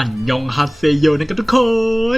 อันยองฮัตเซโยนะครับทุกค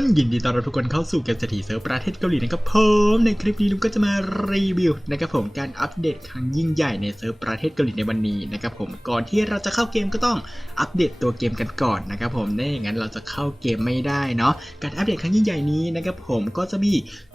น ยินดีต้อนรับทุกคนเข้าสู่เกมเศรษฐีเซิร์ฟประเทศเกาหลีนะครับผมในคลิปนี้ลุงก็จะมารีวิวนะครับผมการอัปเดตครั้งยิ่งใหญ่ในเซิร์ฟประเทศเกาหลีในวันนี้นะครับผมก่อนที่เราจะเข้าเกมก็ต้องอัปเดตตัวเกมกันก่อนนะครับผมไม่อย่างนั้นเราจะเข้าเกมไม่ได้เนาะการอัปเดตครั้งยิ่งใหญ่นี้นะครับผมก็จะมี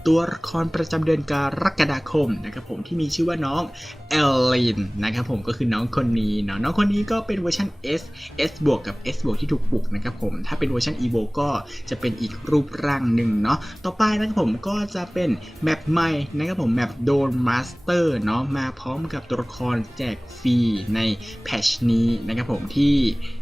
ตัวละครประจำเดือนกรกฎาคมนะครับผมที่มีชื่อว่าน้องเอลลินนะครับผมก็คือน้องคนนี้เนาะน้องคนนี้ก็เป็นเวอร์ชัน S S บวกกับ S บวกที่ถูกปลุกนะครับผมถ้าเป็นเวอร์ชัน EVO ก็จะเป็นอีกรูปร่างหนึ่งเนาะต่อไปนะครับผมก็จะเป็นแมปใหม่นะครับผมแมปโดนมาสเตอร์เนาะมาพร้อมกับตัวละครแจกฟรีในแพชนี้นะครับผมที่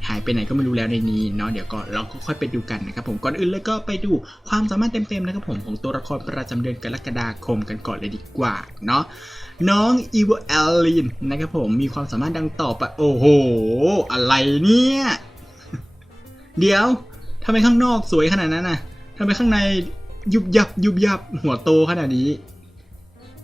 หายไปไหนก็ไม่รู้แล้วในนี้เนาะเดี๋ยวก็เราก็ค่อยไปดูกันนะครับผมก่อนอื่นเลยก็ไปดูความสามารถเต็มๆนะครับผมของตัวละครประจำเดือนกรกฎาคมกันก่อนเลยดีกว่าเนาะน้องอีโวเอลลินนะครับผมมีความสามารถดังต่อไปโอ้โห อะไรเนี่ย เดี๋ยวทำไมข้างนอกสวยขนาดนั้นน่ะทำไมข้างในยุบยับยุบยับหัวโตขนาดนี้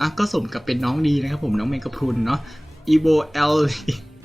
อะก็สมกับเป็นน้องดีนะครับผมน้องเมกะพรุนเนาะอีโวเอล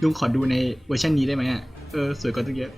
ลุงขอดูในเวอร์ชันนี้ได้ไหมอะ เออสวยกว่าตั้งเยอะ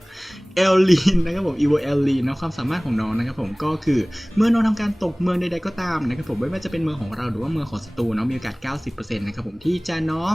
เอลลีนนะครับผมอีโวเอลลีนนะความสามารถของน้องนะครับผมก็คือเมื่อน้องทำการตกเมืองใดๆก็ตามนะครับผมไม่ว่าจะเป็นเมืองของเราหรือว่าเมืองของศัตรูเนาะมีโอกาส 90%นะครับผมที่จะน้อง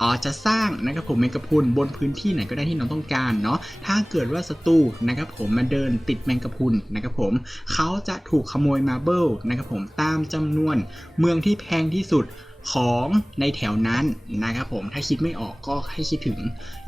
ออจะสร้างนะครับผมเมกะพุนบนพื้นที่ไหนก็ได้ที่น้องต้องการเนาะถ้าเกิดว่าศัตรูนะครับผมมาเดินติดแมงกะพุนนะครับผมเขาจะถูกขโมยมาเบิลนะครับผมตามจำนวนเมืองที่แพงที่สุด ของในแถวนั้นนะครับผมถ้าคิดไม่ออกก็ให้คิดถึง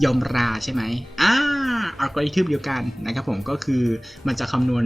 ยอมราใช่ไหมอ่าอัลกอริทึมเดียวกันนะครับผมก็คือมันจะคำนวณ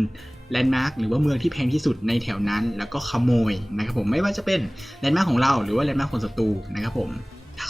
แลนด์มาร์กหรือว่าเมืองที่แพงที่สุดในแถวนั้น แล้วก็ขโมยนะครับผมไม่ว่าจะเป็นแลนด์มาร์กของเราหรือว่าแลนด์มาร์กของศัตรูนะครับผม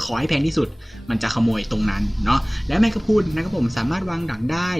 ขอให้แพงที่สุดมันจะขโมยตรงนั้นเนาะและแมกกาพรุนนะครับผมสามารถวางดักได้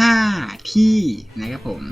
5 ที่นะครับผม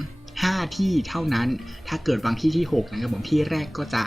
5 ที่เท่านั้น ถ้าเกิดวางที่ที่ 6 นะครับผมที่แรกก็จะ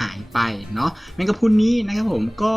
หายไปเนาะแมงกะพุนนี้นะครับผมก็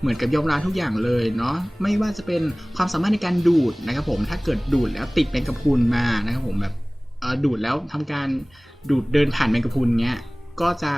เหมือนกับยอมราทุกอย่างเลยเนาะไม่ว่าจะเป็นความสามารถในการดูดนะครับผมถ้าเกิดดูดแล้วติดแมงกะพุนมานะครับผมแบบดูดแล้วทำการดูดเดินผ่านแมงกะพุนเงี้ยก็จะ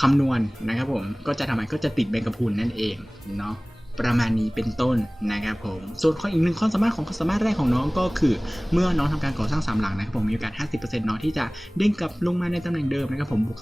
คำนวณนะครับผมก็จะทำให้ก็จะติดแมงกะพุนนั่นเองเนาะ ประมาณนี้เป็นต้นนะครับผมส่วนข้ออีกหนึ่งข้อสามารถของความสามารถแรกของน้องก็คือ เมื่อน้องทำการก่อสร้างสามหลังนะครับผมมีโอกาส 50%น้องที่จะเด้งกลับลงมาในตำแหน่งเดิมนะครับผมบวก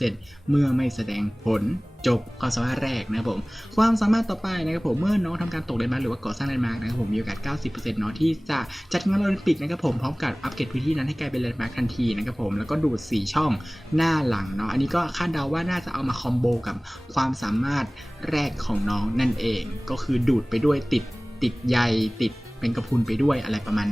30%เมื่อไม่แสดงผล จบความสามารถแรกนะครับผม ความสามารถต่อไปนะครับผมเมื่อน้องทำการตกแลนด์มาร์คหรือว่าก่อสร้างแลนด์มาร์คนะครับผมมีโอกาส 90%เนาะที่จะจัดงานโอลิมปิกนะครับผมพร้อมกับอัปเกรดพื้นที่นั้นให้กลายเป็นแลนด์มาร์คทันทีนะครับผมแล้วก็ดูด 4 ช่องหน้าหลังเนาะอันนี้ก็คาดเดาว่าน่าจะเอามาคอมโบกับความสามารถแรกของน้องนั่นเอง ก็คือดูดไปด้วยติดติดใยติด เป็นกระพุนไปด้วยอะไรประมาณ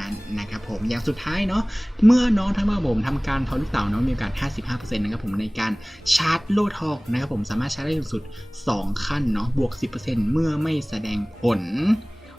นั้นนะครับผมอย่างสุดท้ายเนาะเมื่อน้องทั้งมาผมทำการทอลูกเต๋าน้องมีโอกาส 55%นะครับผมในการชาร์จโล่ทองนะครับผมสามารถชาร์จได้สูงสุด 2 ขั้นเนาะบวก 10%เมื่อไม่แสดงผล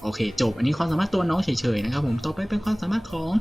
โอเค จบ อันนี้ความสามารถตัวน้องเฉยๆนะครับผมต่อไปเป็นความสามารถของ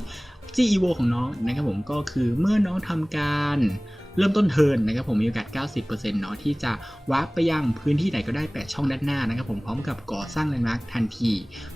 g e v o ของน้องนะครับผมก็คือเมื่อน้องทำการ เริ่มต้นเทิร์นนะครับผมมีโอกาส 90%เนาะที่จะวาร์ปไปยังพื้นที่ไหนก็ได้ 8 ช่องด้านหน้านะครับผมพร้อมกับก่อสร้างแลนด์มาร์คทันที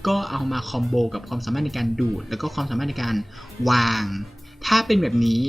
ก็เอามาคอมโบกับความสามารถในการดูด แล้วก็ความสามารถในการวาง ถ้าเป็นแบบนี้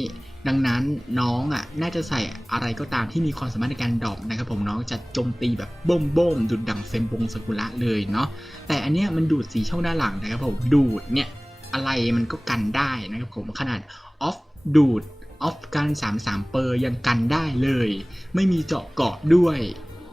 ดังนั้นน้องอะน่าจะใส่อะไรก็ตามที่มีความสามารถในการดรอปนะครับผมน้องจะโจมตีแบบบ่มบ่มดุดดังเซมบงสกุระเลยเนาะแต่อันเนี้ยมันดูดสีช่องด้านหลังนะครับผมดูดเนี่ยอะไรมันก็กันได้นะครับผมขนาดออฟดูด ออฟการ3 3 เปอร์ยังกันได้เลย ไม่มีเจาะเกาะด้วย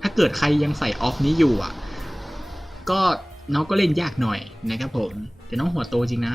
ถ้าเกิดใครยังใส่ออฟนี้อยู่อะ ก็น้องก็เล่นยากหน่อยนะครับผม แต่น้องหัวโตจริงนะ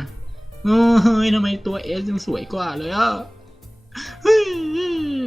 เฮ้ยทำไมตัวเอสยังสวยกว่าเลยอะ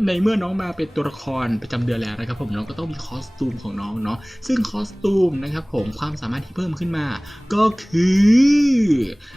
ในเมื่อน้องมาเป็นตัวละครประจำเดือนแล้วนะครับผมน้องก็ต้องมีคอสตูมของน้องเนาะซึ่งคอสตูมนะครับผมความสามารถที่เพิ่มขึ้นมา ก็คือ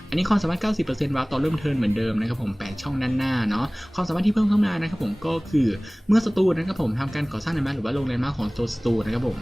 อันนี้ความสามารถ 90%วาร์ปตอนเริ่มเทิร์นเหมือนเดิมนะครับผม8ช่องด้านหน้าเนาะความสามารถที่เพิ่มเข้ามานะครับผมก็คือเมื่อศัตรูนะครับผมทำการก่อสร้างแลนด์มาร์คหรือว่าลงแลนด์มาของตัวศัตรูนะครับผม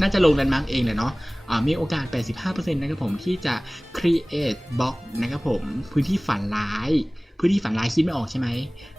น่าจะลงแลนด์มาร์กเองแหละเนาะมีโอกาส 85%นะครับผมที่จะ create box นะครับผมพื้นที่ฝันร้าย พื้นที่ฝันร้ายคิดไม่ออกใช่ไหม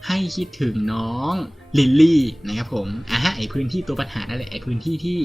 ให้คิดถึงน้องลิลลี่นะครับผมอะฮะไอพื้นที่ตัวปัญหานั่นแหละไอพื้นที่ที่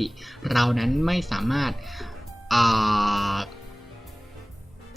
เรานั้นไม่สามารถอ่า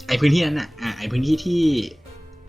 ไอพื้นที่นั้นอะอะไอพื้นที่ที่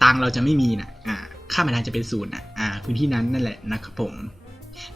ตังเราจะไม่มีน่ะอ่าค่ามาทานจะเป็นศูนย์อะอ่าพื้นที่นั้นนั่นแหละนะครับผม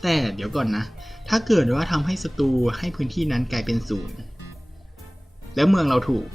แต่เดี๋ยวก่อนนะ ถ้าเกิดว่าทำให้ศัตรูให้พื้นที่นั้นกลายเป็นศูนย์แล้วเมืองเราถูก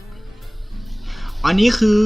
อันนี้คือ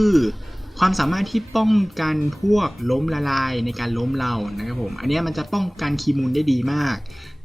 ความสามารถที่ป้องกันพวกล้มละลายในการล้มเรานะครับผม อันนี้มันจะป้องกันคีมูลได้ดีมาก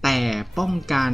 แต่ป้องกัน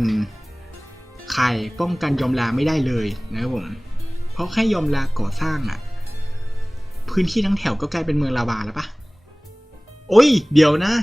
ใครป้องกันยอมลาไม่ได้เลยนะครับผม เพราะแค่ยอมลาก่อสร้างอะพื้นที่ทั้งแถวก็กลายเป็นเมืองลาวาแล้วปะโอ้ย เดี๋ยวนะ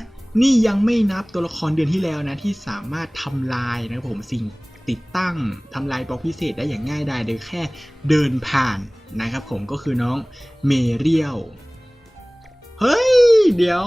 นี่ยังไม่นับตัวละครเดือนที่แล้วนะที่สามารถทำลายนะครับผมสิ่งติดตั้งทำลายบล็อกพิเศษได้อย่างง่ายดายโดยแค่เดินผ่านนะครับผมก็คือน้องเมเรียลเฮ้ย เดี๋ยว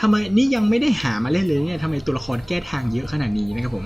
ทำไมนี่ยังไม่ได้หามาเล่นเลยเนี่ยทำไมตัวละครแก้ทางเยอะขนาดนี้นะครับผม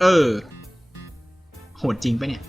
เออ โหดจริงปะเนี่ย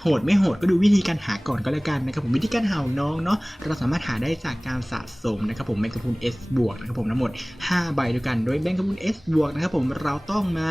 โหดไม่โหดก็ดูวิธีการหาก่อนก็แล้วกันนะครับผมวิธีการหาของน้องเนาะเราสามารถหาได้จากการสะสมนะครับผมแมงกะพรุน S บวกนะครับผมทั้งหมด 5 ใบด้วยกันโดยแมงกะพรุน S บวกนะครับผมเราต้องมา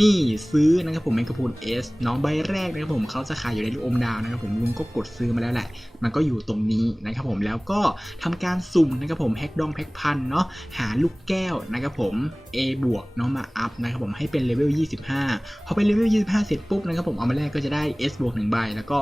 นี่ซื้อนะครับผมแมงกะพรุน S น้องใบแรกนะครับผมเขาจะขายอยู่ในลูกอมดาวนะครับผมลุงก็กดซื้อมาแล้วแหละ มันก็อยู่ตรงนี้นะครับผมแล้วก็ทำการสุ่มนะครับผมแฮกดองแพ็กพันเนาะหาลูกแก้วนะครับผม A บวกเนาะมาอัพนะครับผมให้เป็นเลเวล25พอเป็นเลเวล25 เสร็จปุ๊บนะครับผมเอามาแรกก็จะได้ S บวก1ใบแล้วก็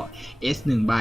S 1ใบ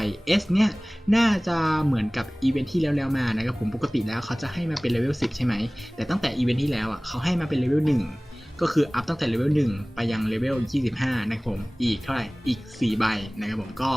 S เนี่ยน่าจะเหมือนกับอีเวนท์ที่แล้วๆมานะครับผมปกติแล้วเขาจะให้มาเป็นเลเวล10 ใช่ไหม แต่ตั้งแต่อีเวนท์ที่แล้วอะเขาให้มาเป็นเลเวล1ก็คืออัพตั้งแต่เลเวล1ไปยังเลเวล25 นะครับผมอีกเท่าไหร่อีก 4 ใบนะครับผมก็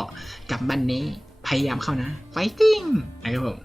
กลับบันนี้พยายามเข้านะ fighting นะครับผม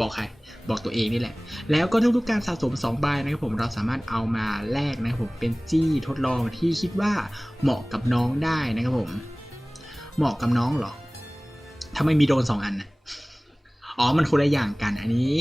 บอกใครบอกตัวเองนี่แหละ แล้วก็ทุกๆการสะสม2ใบนะครับผมเราสามารถเอามาแลกนะครับผมเป็นจี้ทดลองที่คิดว่าเหมาะกับน้องได้นะครับผม เหมาะกับน้องเหรอ ถ้าไม่มีโดนสองอันนะอ๋อ มันคนละอย่างกัน อันนี้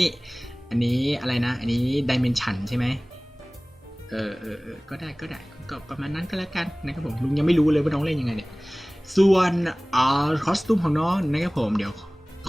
อันนี้อะไรนะ อันนี้ดิเมนชันใช่ไหมเออเออเออก็ได้ก็ได้ก็ประมาณนั้นก็แล้วกันนะครับผมลุงยังไม่รู้เลยว่าน้องเล่นยังไงเนี่ย ส่วนอ่าคอสตูมของน้องนะครับผมเดี๋ยว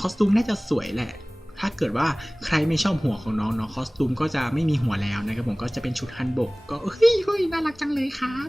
คอสตูมน่าจะสวยแหละ ถ้าเกิดว่าใครไม่ชอบหัวของน้องเนาะคอสตูมก็จะไม่มีหัวแล้วนะครับผมก็จะเป็นชุดฮันบก ก็เฮ้ยเฮ้ยน่ารักจังเลยครับ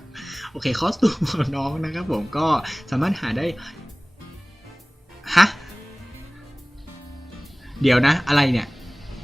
โอเคคอสตูมของน้องนะครับผมก็สามารถหาได้ฮะเดี๋ยวนะอะไรเนี่ย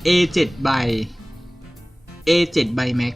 A7 ใบ A7 ใบแม็ก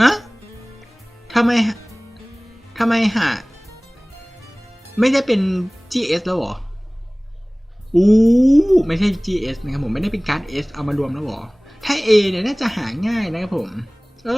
ฮะทำไมทำไมหาไม่ได้เป็น GS แล้วหรอ อู้ไม่ใช่ GS นะครับผมไม่ได้เป็นการ์ด S เอามารวมแล้วหรอ ถ้า A เนี่ยน่าจะหาง่ายนะครับผม เอ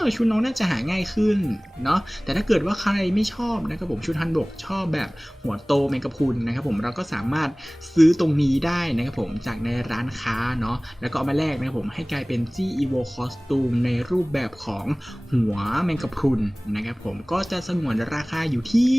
อชุดน้องน่าจะหาง่ายขึ้นเนาะแต่ถ้าเกิดว่าใครไม่ชอบนะครับผมชุดฮันบกชอบแบบหัวโตแมงกะพรุนนะครับผมเราก็สามารถซื้อตรงนี้ได้นะครับผมจากในร้านค้าเนาะแล้วก็เอามาแลกนะครับผมให้กลายเป็น G Evo Costume ในรูปแบบของหัวแมงกะพรุนนะครับผมก็จะสงวนราคาอยู่ที่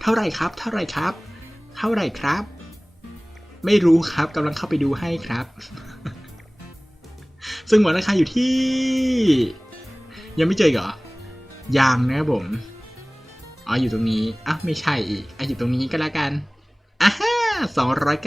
เท่าไหร่ครับ เท่าไหร่ครับ เท่าไหร่ครับ ไม่รู้ครับกำลังเข้าไปดูให้ครับ ซึ่งหัวราคาอยู่ที่ ยังไม่เจอเหรอยังนะครับผมอ๋ออยู่ตรงนี้อะไม่ใช่อีกอะอยู่ตรงนี้ก็แล้วกันอะฮ่า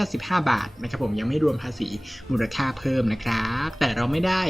295 บาทนะครับผมยังไม่รวมภาษีมูลค่าเพิ่มนะครับ แต่เราไม่ได้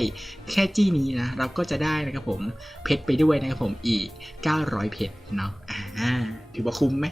แค่จี้นี้นะ เราก็จะได้นะครับผมเพชรไปด้วยนะครับผมอีก 900 เพชรเนาะอ่าถือว่าคุ้มไหม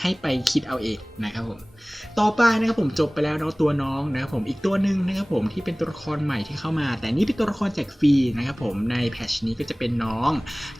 ให้ไปคิดเอาเองนะครับผม ต่อไปนะครับผมจบไปแล้วเนาะตัวน้องนะครับผมอีกตัวหนึ่งนะครับผมที่เป็นตัวละครใหม่ที่เข้ามา แต่นี่เป็นตัวละครแจกฟรีนะครับผมในแพทชนี้ก็จะเป็นน้อง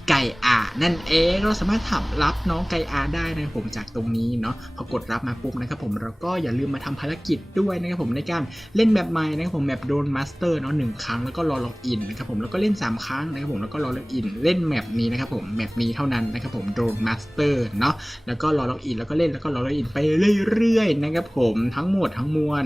ไก่อานั่นเองเราสามารถถับรับน้องไก่อาได้นะครับผมจากตรงนี้เนาะพอกดรับมาปุ๊บนะครับผมเราก็อย่าลืมมาทำภารกิจด้วยนะครับผมในการเล่นแบบใหม่นะครับผมแบบโดนมาสเตอร์เนาะหนึ่งครั้งแล้วก็รอล็อกอินนะครับผมแล้วก็เล่น 3 ครั้งนะครับผมแล้วก็รอล็อกอินเล่นแมปนี้นะครับผมแมปนี้เท่านั้นนะครับผมโดนมาสเตอร์เนาะแล้วก็รอล็อกอินแล้วก็เล่นแล้วก็รอล็อกอินไปเรื่อยๆนะครับผมทั้งหมดทั้งมวล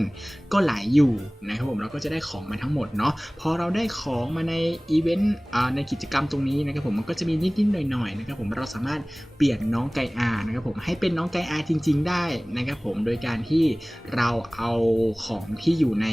ก็หลายอยู่นะครับผมเราก็จะได้ของมาทั้งหมดเนาะพอเราได้ของมาในอีเวนต์ในกิจกรรมตรงนี้นะครับผมมันก็จะมีนิดๆหน่อยๆนะครับผมเราสามารถเปลี่ยนน้องไกอานะครับผมให้เป็นน้องไกอาจริง ๆ ได้นะครับผมโดยการที่เราเอาของที่อยู่ใน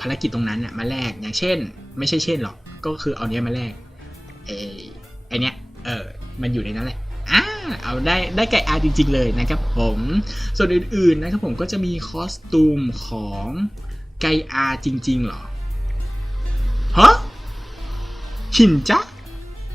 ภารกิจตรงนั้นมาแลกอย่างเช่น ไม่ใช่เช่นหรอกก็คือเอาเนี้ยมาแลกไอ้ไอเนี้ยเออมันอยู่ในนั้นแหละ อ่าเอาได้ได้ไก่อาจริงๆเลยนะครับผม ส่วนอื่นๆนะครับผมก็จะมีคอสตูมของไก่อาจริงๆหรอฮะหินจ๊ะ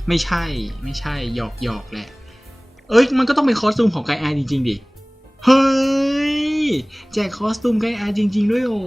ไม่ใช่ไม่ใช่หยอกหยอกแหละ เอ้ยมันก็ต้องเป็นคอสตูมของไก่อาจริงๆดิเฮ้ยแจกคอสตูมไก่อาจริง ๆ ด้วยโอ้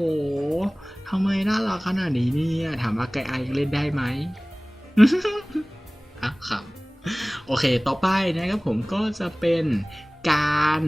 ทำไมน่ารักขนาดนี้เนี่ยถามว่าไก่อาเล่นได้ไหมอะครับ โอเค ต่อไปนะครับผมก็จะเป็นการ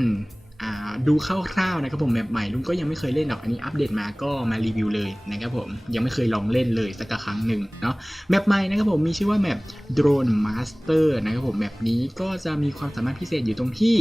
ดูคร่าวๆนะครับผมแมปใหม่ลุงก็ยังไม่เคยเล่นหรอกอันนี้อัปเดตมาก็มารีวิวเลยนะครับผมยังไม่เคยลองเล่นเลยสักครั้งหนึ่งเนาะแมปใหม่นะครับผมมีชื่อว่าแมป Drone Master นะครับผมแมปนี้ก็จะมีความสามารถพิเศษอยู่ตรงที่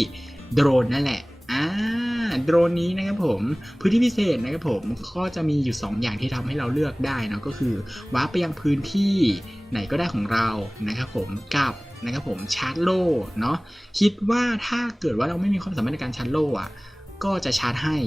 โดรนนั่นแหละอ่า โดรนนี้นะครับผมพื้นที่พิเศษนะครับผมก็จะมีอยู่ 2 อย่างที่ทำให้เราเลือกได้นะก็คือวาร์ปไปยังพื้นที่ไหนก็ได้ของเรานะครับผมกับนะครับผมชาร์จโล่เนาะคิดว่าถ้าเกิดว่าเราไม่มีความสามารถในการชาร์จโล่อะก็จะชาร์จให้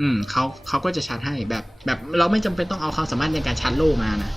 อืมเขาเขาก็จะชาร์จให้แบบแบบเราไม่จำเป็นต้องเอาความสามารถในการชาร์จโล่มานะ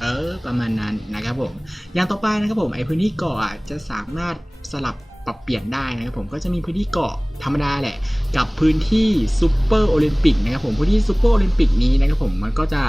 เออ ประมาณนั้นนะครับผม อย่างต่อไปนะครับผมไอพื้นที่เกาะอะจะสามารถสลับ ปรับเปลี่ยนได้นะครับผมก็จะมีพื้นที่เกาะธรรมดาแหละ กับพื้นที่ซูเปอร์โอลิมปิกนะครับผมพื้นที่ซูเปอร์โอลิมปิกนี้นะครับผมมันก็จะ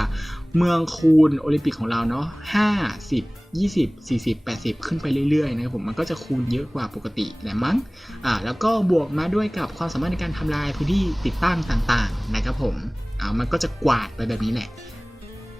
เมืองคูณโอลิมปิกของเราเนาะห้าสิบยี่สิบสี่สิบแปดสิบขึ้นไปเรื่อยๆนะครับผมมันก็จะคูณเยอะกว่าปกติแหละมั้งอ่าแล้วก็บวกมาด้วยกับความสามารถในการทำลายพื้นที่ติดตั้งต่างๆนะครับผมอ่ามันก็จะกวาดไปแบบนี้แหละ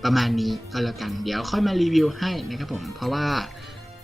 ประมาณนี้ก็แล้วกัน เดี๋ยวค่อยมารีวิวให้นะครับผมเพราะว่า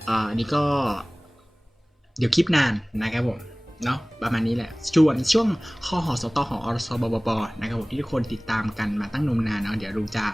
อ่านนี้ก็ เดี๋ยวคลิปนานนะครับผมเนาะประมาณนี้แหละส่วนช่วงคอหอสตอหออรสบบบนะครับผมที่ทุกคนติดตามกันมาตั้งนมนานเนาะเดี๋ยวลุงจะ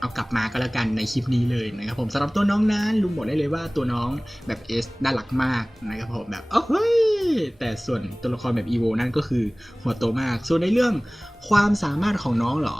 เอากลับมาก็แล้วกันในคลิปนี้เลยนะครับผมสำหรับตัวน้องนั้นลุงบอกได้เลยว่าตัวน้องแบบ S น่ารักมากนะครับผมแบบโอ้เฮ้ยแต่ส่วนตัวละครแบบ EVO นั่นก็คือหัวโตมาก ส่วนในเรื่องความสามารถของน้องเหรอ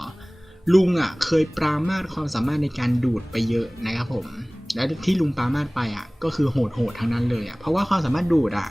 ลุงอะเคยปรามาสความสามารถในการดูดไปเยอะนะครับผม และที่ลุงปามาสไปอะก็คือโหดโหดๆทั้งนั้นเลยอะเพราะว่าความสามารถดูดอะ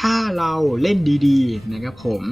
ถ้าเราเล่นดีๆนะครับผม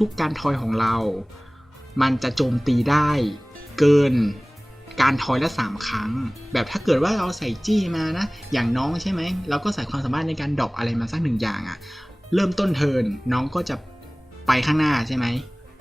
ทุกๆการทอยของเรา มันจะโจมตีได้เกินการทอยละ 3 ครั้ง แบบถ้าเกิดว่าเราใส่จี้มานะ อย่างน้องใช่ไหมเราก็ใส่ความสามารถในการดอปอะไรมาสักหนึ่งอย่างอะเริ่มต้นเทินน้องก็จะไปข้างหน้าใช่ไหม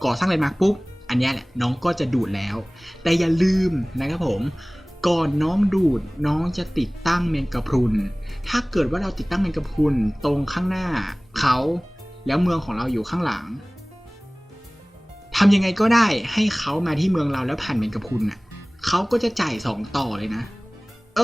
ก่อสร้างเลนมาร์กปุ๊บ อันนี้แหละน้องก็จะดูดแล้ว แต่อย่าลืมนะครับผม ก่อนน้องดูดน้องจะติดตั้งเมนกะพรุน ถ้าเกิดว่าเราติดตั้งเมนกะพรุนตรงข้างหน้าเขาแล้วเมืองของเราอยู่ข้างหลังทำยังไงก็ได้ให้เขามาที่เมืองเราแล้วผ่านเมนกะพรุนน่ะเขาก็จะจ่ายสองต่อเลยนะ เอ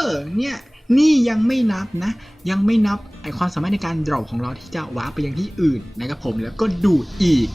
อ เนี่ยนี่ยังไม่นับนะ ยังไม่นับไอความสามารถในการดรอปของเราที่จะว้าไปยังที่อื่นนะครับผมแล้วก็ดูดอีก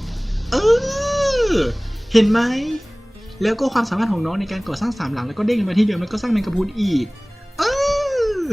เออ เห็นไหม แล้วก็ความสามารถของน้องในการก่อสร้างสามหลังแล้วก็เด้งมาที่เดิมแล้วก็สร้างแมงกะพรุนอีกเออ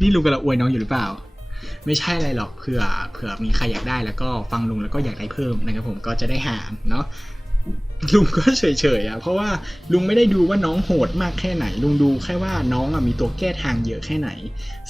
นี่ลุงกำลังอวยน้องอยู่หรือเปล่า ไม่ใช่อะไรหรอกเผื่อเผื่อมีใครอยากได้แล้วก็ฟังลุงแล้วก็อยากได้เพิ่มนะครับผมก็จะได้หารเนาะลุงก็เฉยๆอะเพราะว่าลุงไม่ได้ดูว่าน้องโหดมากแค่ไหน ลุงดูแค่ว่าน้องอะมีตัวแก้ทางเยอะแค่ไหน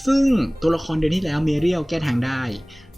ซึ่งตัวละครเดือนที่แล้วเมเรียลแก้ทางได้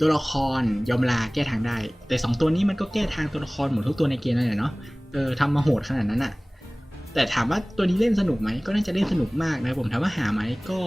ตัวละครยอมลาแก้ทางได้ แต่สองตัวนี้มันก็แก้ทางตัวละครหมดทุกตัวในเกมนั่นแหละเนาะ เออทำมาโหดขนาดนั้นอะแต่ถามว่าตัวนี้เล่นสนุกไหมก็น่าจะเล่นสนุกมากนะครับผมถามว่าหาไหมก็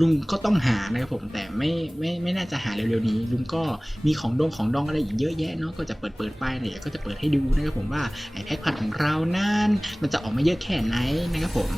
ลุงก็ต้องหานะครับผมแต่ไม่ไม่ไม่น่าจะหาเร็วๆนี้ ลุงก็มีของดองของดองอะไรอีกเยอะแยะเนาะก็จะเปิดเปิดไปเนี่ยก็จะเปิดให้ดูนะครับผมว่าไอแพ็คพันของเรานั้นมันจะออกมาเยอะแค่ไหนนะครับผม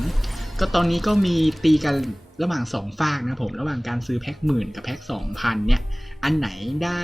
ก็ตอนนี้ก็มีตีกันระหว่างสองฝากนะครับผมระหว่างการซื้อแพ็คหมื่นกับแพ็คสองพันเนี่ยอันไหนได้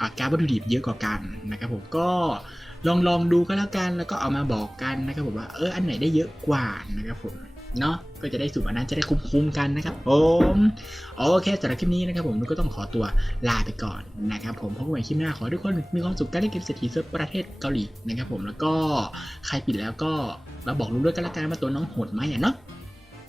อาการวัตถุดิบเยอะกว่ากันนะครับผมก็ ลองลองดูก็แล้วกันแล้วก็เอามาบอกกันนะครับผมว่าเอออันไหนได้เยอะกว่านะครับผมเนาะก็จะได้สูตรอันนั้นจะได้คุ้มๆกันนะครับผมโอเคสำหรับคลิปนี้นะครับผมนุกก็ต้องขอตัวลาไปก่อนนะครับผมพบกันใหม่คลิปหน้าขอทุกคนมีความสุขการเล่นเกมเศรษฐีเซิร์ฟประเทศเกาหลีนะครับผมแล้วก็ใครปิดแล้วก็มาบอกลุงด้วยกันละกันว่าตัวน้องโหดไหมอะเนาะ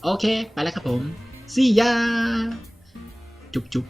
โอเค ไปแล้วครับผม see ya จุ๊บจุ๊บ